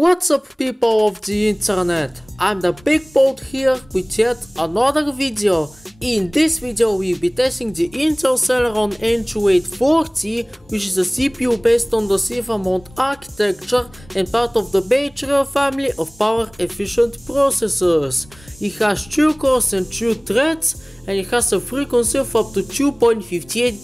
What's up people of the internet? I'm the Big Boat here with yet another video. In this video we'll be testing the Intel Celeron N2840 which is a CPU based on the Silvermont architecture and part of Bay Trail family of power efficient processors. It has 2 cores and 2 threads and it has a frequency of up to 2.58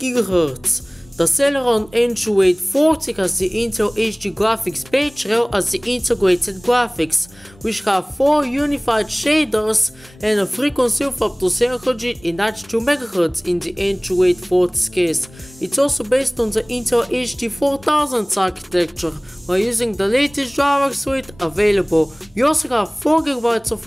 GHz. The Celeron N2840 has the Intel HD graphics Bay Trail as the integrated graphics, which have 4 unified shaders and a frequency of up to 792 MHz in the N2840 case. It's also based on the Intel HD 4000 architecture, while using the latest driver suite available. You also have 4GB of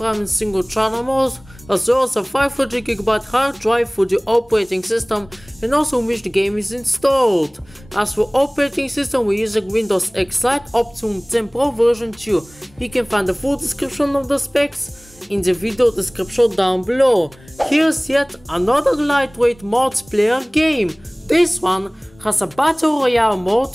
RAM in single channel mode, as well as a 500GB hard drive for the operating system and also in which the game is installed. As for operating system we're using Windows X Lite Optimum 10 Pro version 2. You can find the full description of the specs in the video description down below. Here's yet another lightweight multiplayer game. This one has a battle royale mode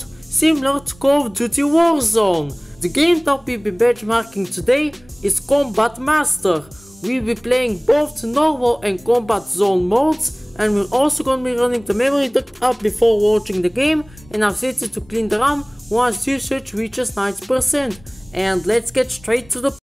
similar to Call of Duty Warzone. The game that we'll be benchmarking today is Combat Master We'll be playing both normal and combat zone modes and we're also going to be running the Mem Reduct up before launching the game and I've set it to clean the RAM once usage reaches 90%. And let's get straight to the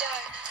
Enemy